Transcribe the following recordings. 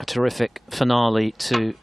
a terrific finale to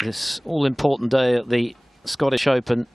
this all-important day at the Scottish Open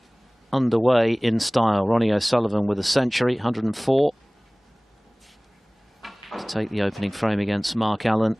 underway in style. Ronnie O'Sullivan with a century, 104. To take the opening frame against Mark Allen.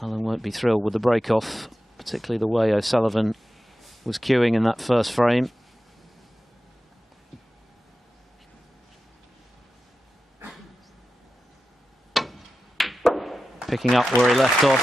Allen won't be thrilled with the break-off, particularly the way O'Sullivan was cueing in that first frame. Picking up where he left off.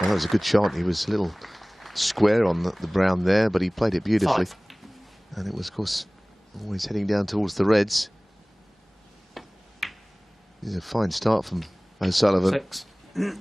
Well, that was a good shot. He was a little square on the, the brown there, but he played it beautifully. Five. And it was, of course, always heading down towards the reds. This is a fine start from O'Sullivan. Six.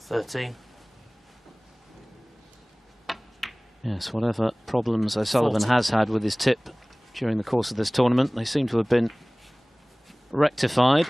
Thirteen. Yes, whatever problems O'Sullivan Forty. has had with his tip during the course of this tournament, they seem to have been rectified.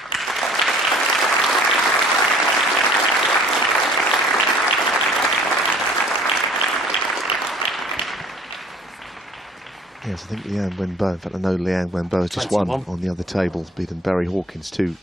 Yes, I think Liang Wenbo. In fact, I know Liang Wenbo has just won on the other table, beaten Barry Hawkins too.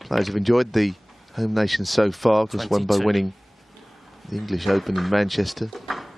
Players have enjoyed the home nation so far, because Wenbo 22. winning the English Open in Manchester.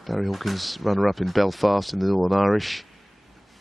Barry Hawkins runner-up in Belfast in the Northern Irish.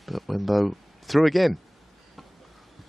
But Wenbo through again.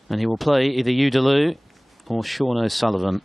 And he will play either Yu Delu or Sean O'Sullivan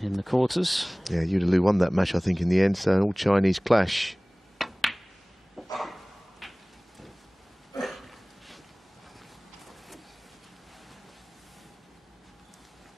in the quarters. Yeah, Yu Delu won that match, I think, in the end. So an all Chinese clash.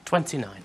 Twenty-nine.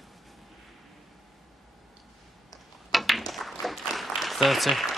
Thirty.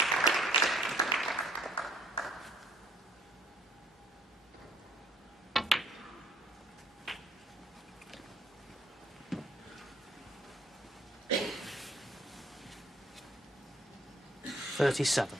Thirty-seven.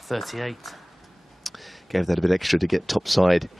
Thirty-eight. Gave that a bit extra to get topside.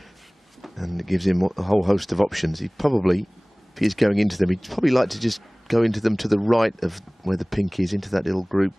And it gives him a whole host of options. He'd probably, if he's going into them, he'd probably like to just go into them to the right of where the pink is, into that little group.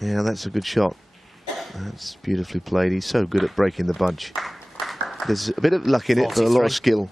Yeah, that's a good shot. That's beautifully played. He's so good at breaking the bunch. There's a bit of luck in it, but a lot of skill.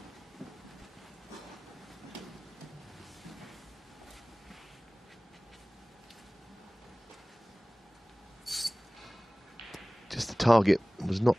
Just the target was not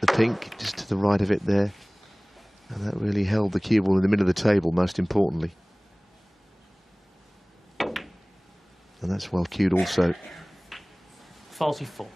the pink, just to the right of it there. And that really held the cue ball in the middle of the table, most importantly. And that's well cued also. Forty-four.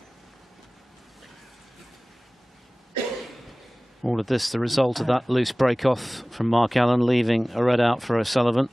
All of this the result of that loose break-off from Mark Allen, leaving a red out for O'Sullivan.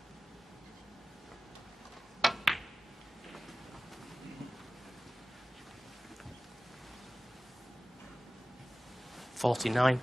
Forty-nine.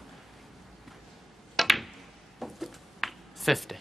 Fifty.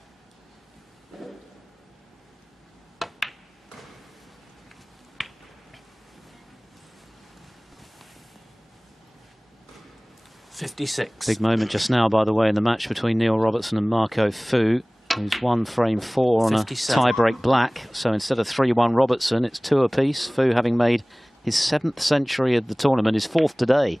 Fifty-six. Big moment just now, by the way, in the match between Neil Robertson and Marco Fu, who's won frame four on a 57. tie-break black. So instead of 3-1 Robertson, it's two apiece. Fu having made his seventh century of the tournament, his fourth today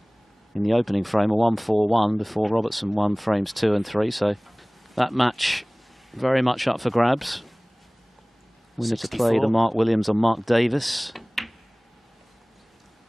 in the opening frame, a 1-4-1 before Robertson won frames two and three. So that match very much up for grabs. Winner to play 64. the Mark Williams on Mark Davis.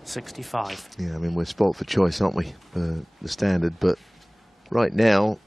Sixty-five. Yeah, I mean, we're spoilt for choice, aren't we? Uh, the standard. But right now,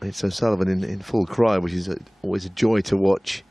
it's O'Sullivan in, in full cry, which is a, always a joy to watch.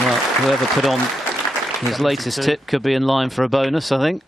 Well, whoever put on His latest tip could be in line for a bonus, I think.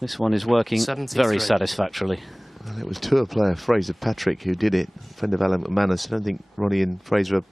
This one is working very satisfactorily. And it was tour player Fraser Patrick who did it, friend of Alan McManus. I don't think Ronnie and Fraser are, you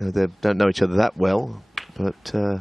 know, they don't know each other that well, but uh,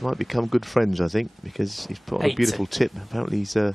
might become good friends, I think, because he's put on a beautiful tip. Apparently, he's uh,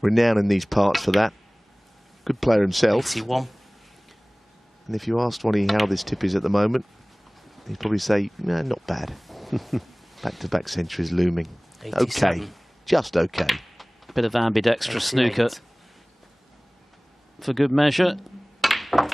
renowned in these parts for that. Good player himself. 81. And if you asked Ronnie how this tip is at the moment, he'd probably say, nah, not bad. Back-to-back centuries looming. 87. Okay, just okay. Bit of ambidextrous snooker for good measure.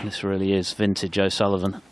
This really is vintage O'Sullivan.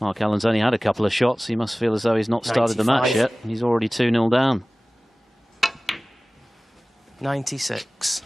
Mark Allen's only had a couple of shots. He must feel as though he's not started the match yet. He's already 2 0 down. 96.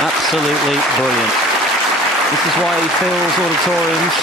Absolutely brilliant. This is why he fills auditoriums.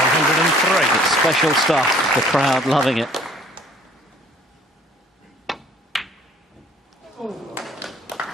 103. It's special stuff. The crowd loving it.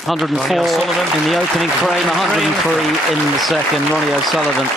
Hundred and four in the opening frame, 103 in the second. Ronnie O'Sullivan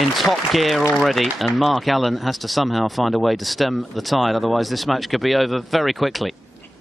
in top gear already, and Mark Allen has to somehow find a way to stem the tide. Otherwise, this match could be over very quickly.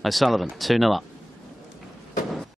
O'Sullivan 2 0 up.